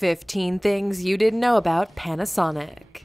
15 Things You Didn't Know About Panasonic.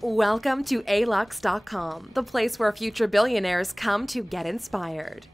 Welcome to alux.com, the place where future billionaires come to get inspired.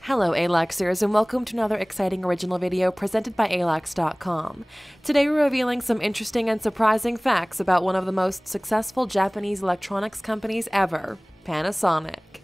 Hello, Aluxers, and welcome to another exciting original video presented by Alux.com. Today we're revealing some interesting and surprising facts about one of the most successful Japanese electronics companies ever, Panasonic.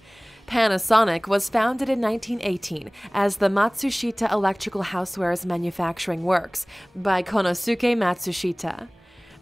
Panasonic was founded in 1918 as the Matsushita Electrical Housewares Manufacturing Works by Konosuke Matsushita.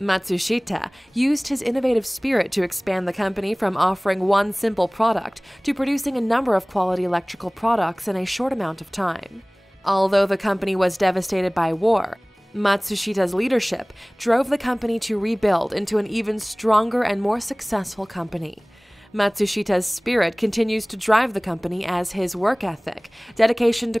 Matsushita used his innovative spirit to expand the company from offering one simple product to producing a number of quality electrical products in a short amount of time. Although the company was devastated by war, Matsushita's leadership drove the company to rebuild into an even stronger and more successful company. Matsushita's spirit continues to drive the company as his work ethic, dedication to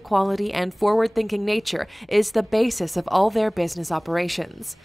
quality, and forward thinking nature is the basis of all their business operations.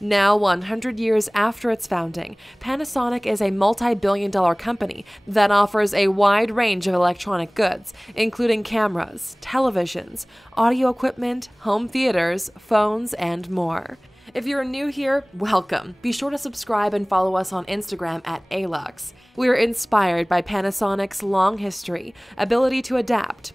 Now, 100 years after its founding, Panasonic is a multi billion dollar company that offers a wide range of electronic goods, including cameras, televisions, audio equipment, home theaters, phones, and more. If you're new here, welcome. Be sure to subscribe and follow us on Instagram at Alux. We are inspired by Panasonic's long history, ability to adapt,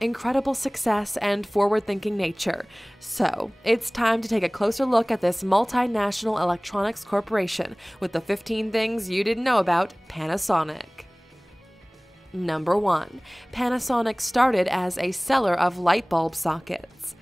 incredible success, and forward thinking nature. So, it's time to take a closer look at this multinational electronics corporation with the 15 things you didn't know about Panasonic. Number 1. Panasonic started as a seller of light bulb sockets.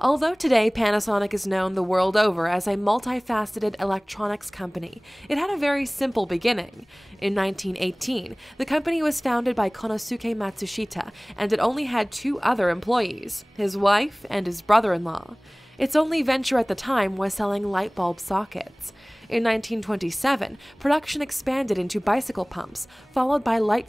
Although today Panasonic is known the world over as a multifaceted electronics company, it had a very simple beginning. In 1918, the company was founded by Konosuke Matsushita, and it only had two other employees his wife and his brother in law. Its only venture at the time was selling light bulb sockets. In 1927, production expanded into bicycle pumps, followed by light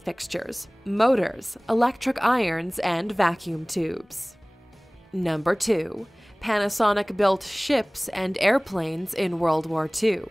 fixtures, motors, electric irons, and vacuum tubes. Number 2. Panasonic built ships and airplanes in World War II.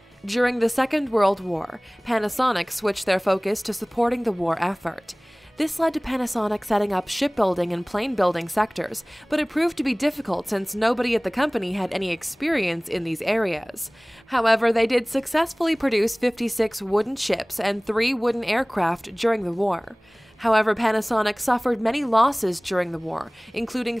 During the Second World War, Panasonic switched their focus to supporting the war effort. This led to Panasonic setting up shipbuilding and plane building sectors, but it proved to be difficult since nobody at the company had any experience in these areas. However, they did successfully produce 56 wooden ships and 3 wooden aircraft during the war. However, Panasonic suffered many losses during the war, including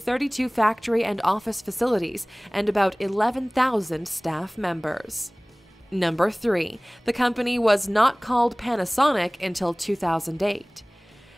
32 factory and office facilities and about 11,000 staff members. Number 3. The company was not called Panasonic until 2008.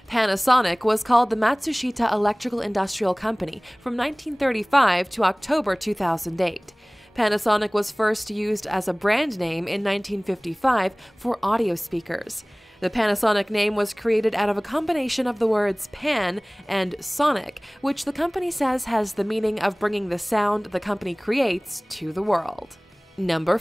Panasonic was called the Matsushita Electrical Industrial Company from 1935 to October 2008. Panasonic was first used as a brand name in 1955 for audio speakers. The Panasonic name was created out of a combination of the words pan and sonic, which the company says has the meaning of bringing the sound the company creates to the world. Number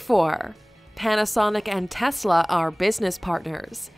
4. Panasonic and Tesla are business partners.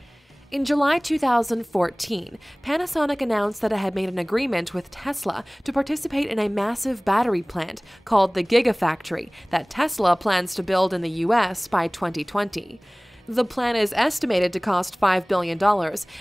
In July 2014, Panasonic announced that it had made an agreement with Tesla to participate in a massive battery plant called the Gigafactory that Tesla plans to build in the US by 2020. The plan is estimated to cost $5 billion,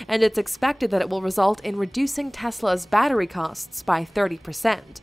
and it's expected that it will result in reducing Tesla's battery costs by 30%.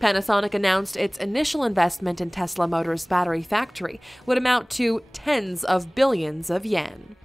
Panasonic announced its initial investment in Tesla Motors' battery factory would amount to tens of billions of yen.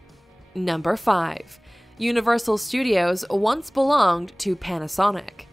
Number 5. Universal Studios once belonged to Panasonic.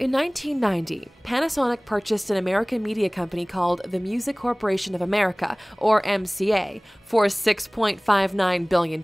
In 1990, Panasonic purchased an American media company called the Music Corporation of America, or MCA, for $6.59 billion.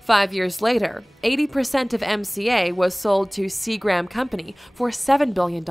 Five years later, 80% of MCA was sold to Seagram Company for $7 billion,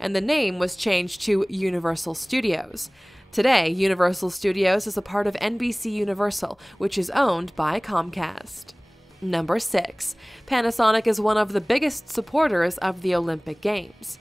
and the name was changed to Universal Studios. Today, Universal Studios is a part of NBC Universal, which is owned by Comcast. Number 6. Panasonic is one of the biggest supporters of the Olympic Games.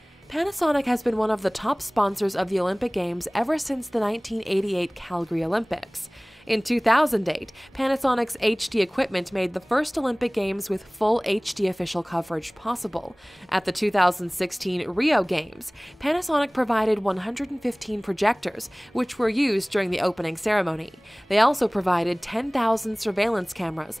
Panasonic has been one of the top sponsors of the Olympic Games ever since the 1988 Calgary Olympics. In 2008, Panasonic's HD equipment made the first Olympic Games with full HD official coverage possible. At the 2016 Rio Games, Panasonic provided 115 projectors, which were used during the opening ceremony. They also provided 10,000 surveillance cameras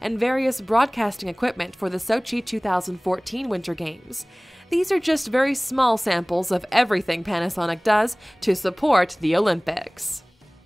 and various broadcasting equipment for the Sochi 2014 Winter Games. These are just very small samples of everything Panasonic does to support the Olympics.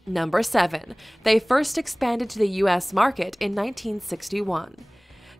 Number 7. They first expanded to the US market in 1961.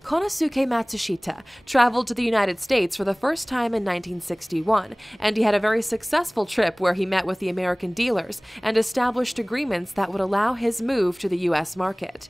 Konosuke Matsushita traveled to the United States for the first time in 1961, and he had a very successful trip where he met with the American dealers and established agreements that would allow his move to the US market.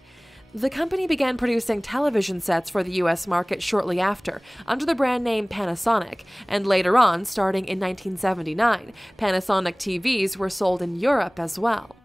The company began producing television sets for the US market shortly after, under the brand name Panasonic, and later on, starting in 1979, Panasonic TVs were sold in Europe as well.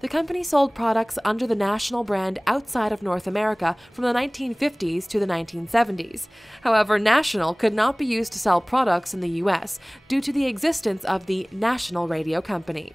The company sold products under the national brand outside of North America from the 1950s to the 1970s. However, National could not be used to sell products in the US due to the existence of the National Radio Company.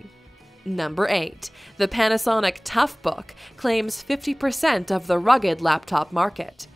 Number 8. The Panasonic Toughbook claims 50% of the rugged laptop market.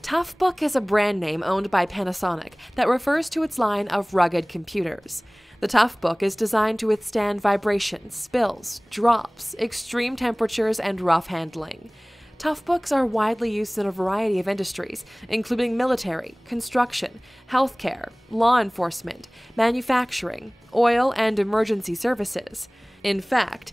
Toughbook is a brand name owned by Panasonic that refers to its line of rugged computers. The Toughbook is designed to withstand vibrations, spills, drops, extreme temperatures, and rough handling. Toughbooks are widely used in a variety of industries, including military, construction, healthcare, law enforcement, manufacturing, oil, and emergency services. In fact,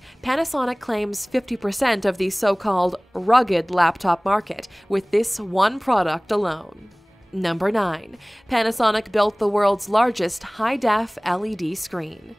Panasonic claims 50% of the so called rugged laptop market with this one product alone. Number 9. Panasonic built the world's largest high def LED screen.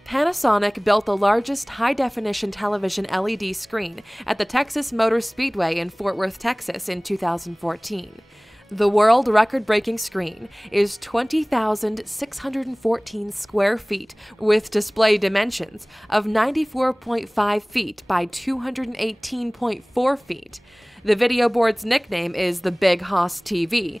Panasonic built the largest high definition television LED screen at the Texas Motor Speedway in Fort Worth, Texas in 2014. The world record breaking screen is 20,614 square feet with display dimensions of 94.5 feet by 218.4 feet. The video board's nickname is the Big Hoss TV,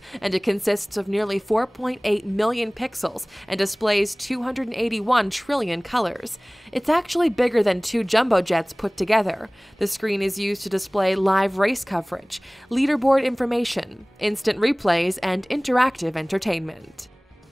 and it consists of nearly 4.8 million pixels and displays 281 trillion colors. It's actually bigger than two jumbo jets put together. The screen is used to display live race coverage, leaderboard information, instant replays, and interactive entertainment.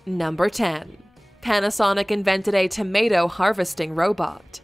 Number 10. Panasonic invented a tomato harvesting robot.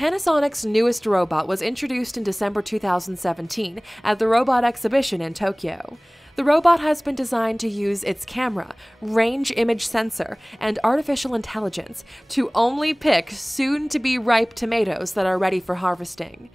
Panasonic's newest robot was introduced in December 2017 at the Robot Exhibition in Tokyo. The robot has been designed to use its camera, range image sensor, and artificial intelligence to only pick soon to be ripe tomatoes that are ready for harvesting.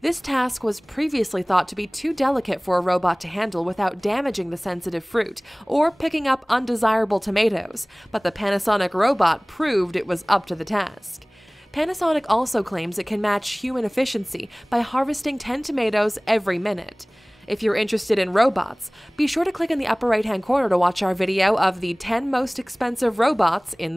This task was previously thought to be too delicate for a robot to handle without damaging the sensitive fruit or picking up undesirable tomatoes, but the Panasonic robot proved it was up to the task. Panasonic also claims it can match human efficiency by harvesting 10 tomatoes every minute. If you're interested in robots, be sure to click in the upper right hand corner to watch our video of the 10 most expensive robots in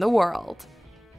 the world.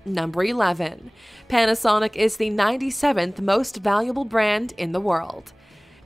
Number 11. Panasonic is the 97th most valuable brand in the world.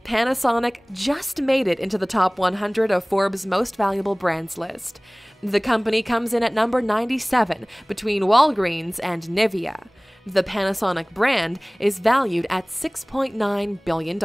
Panasonic just made it into the top 100 of Forbes' most valuable brands list. The company comes in at number 97 between Walgreens and Nivea. The Panasonic brand is valued at $6.9 billion.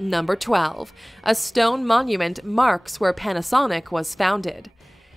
Number 12. A stone monument marks where Panasonic was founded.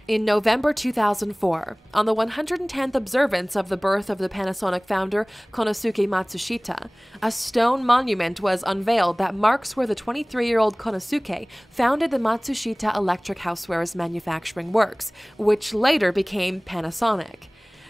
In November 2004, on the 110th observance of the birth of the Panasonic founder Konosuke Matsushita, a stone monument was unveiled that marks where the 23 year old Konosuke founded the Matsushita Electric Housewares Manufacturing Works, which later became Panasonic.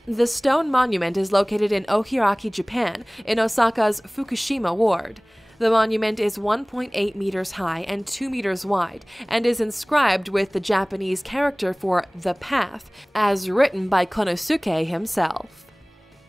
The stone monument is located in Ohiraki, Japan, in Osaka's Fukushima ward. The monument is 1.8 meters high and 2 meters wide and is inscribed with the Japanese character for the path, as written by Konosuke himself.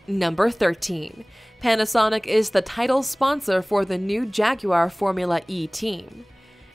Number 13. Panasonic is the title sponsor for the new Jaguar Formula E team.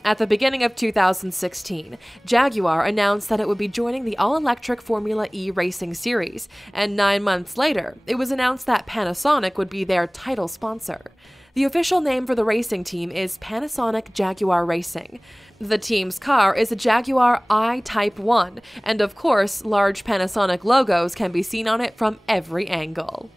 At the beginning of 2016, Jaguar announced that it would be joining the all electric Formula E racing series, and nine months later, it was announced that Panasonic would be their title sponsor. The official name for the racing team is Panasonic Jaguar Racing. The team's car is a Jaguar I Type 1, and of course, large Panasonic logos can be seen on it from every angle.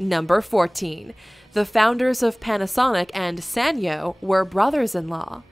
Number 14. The founders of Panasonic and Sanyo were brothers in law.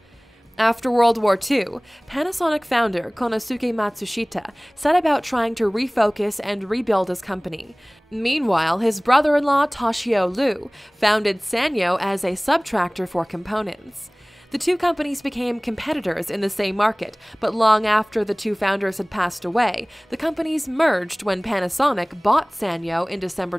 After World War II, Panasonic founder Konosuke Matsushita set about trying to refocus and rebuild his company. Meanwhile, his brother in law Toshio Iue founded Sanyo as a subtractor for components. The two companies became competitors in the same market, but long after the two founders had passed away, the companies merged when Panasonic bought Sanyo in December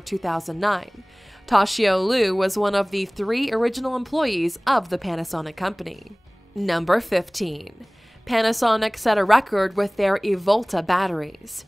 2009. Toshio Iue was one of the three original employees of the Panasonic company. Number 15. Panasonic set a record with their Evolta batteries.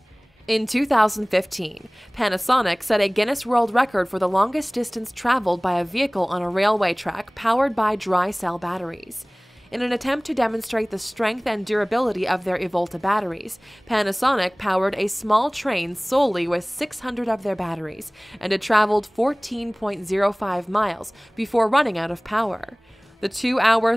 In 2015, Panasonic set a Guinness World Record for the longest distance traveled by a vehicle on a railway track powered by dry cell batteries. In an attempt to demonstrate the strength and durability of their Evolta batteries, Panasonic powered a small train solely with 600 of their batteries, and it traveled 14.05 miles before running out of power. The two hour,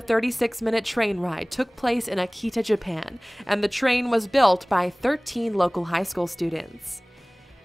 36 minute train ride took place in Akita, Japan, and the train was built by 13 local high school students.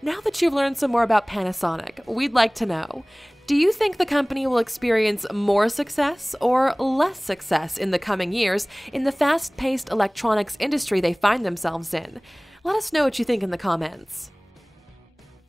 Now that you've learned some more about Panasonic, we'd like to know do you think the company will experience more success or less success in the coming years in the fast paced electronics industry they find themselves in? Let us know what you think in the comments.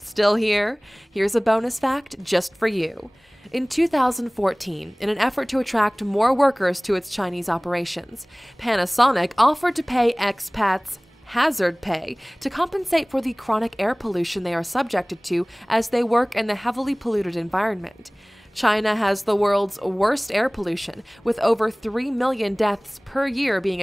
Still here? Here's a bonus fact just for you. In 2014, in an effort to attract more workers to its Chinese operations, Panasonic offered to pay expats hazard pay to compensate for the chronic air pollution they are subjected to as they work in the heavily polluted environment. China has the world's worst air pollution, with over 3 million deaths per year being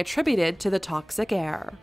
attributed to the toxic air.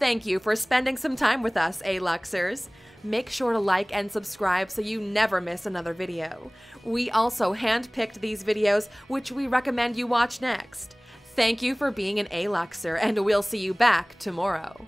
Thank you for spending some time with us, Aluxers. Make sure to like and subscribe so you never miss another video. We also handpicked these videos, which we recommend you watch next. Thank you for being an Aluxer, and we'll see you back tomorrow.